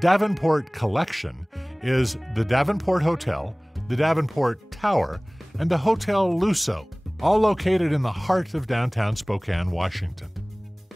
Davenport Collection is the Davenport Hotel, the Davenport Tower, and the Hotel Lusso, all located in the heart of downtown Spokane, Washington.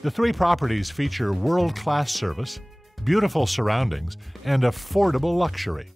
The three properties feature world class service, beautiful surroundings, and affordable luxury.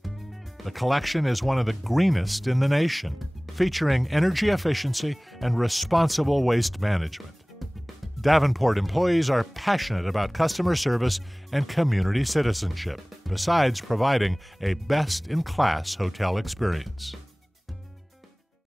The collection is one of the greenest in the nation, featuring energy efficiency and responsible waste management. Davenport employees are passionate about customer service and community citizenship, besides providing a best in class hotel experience.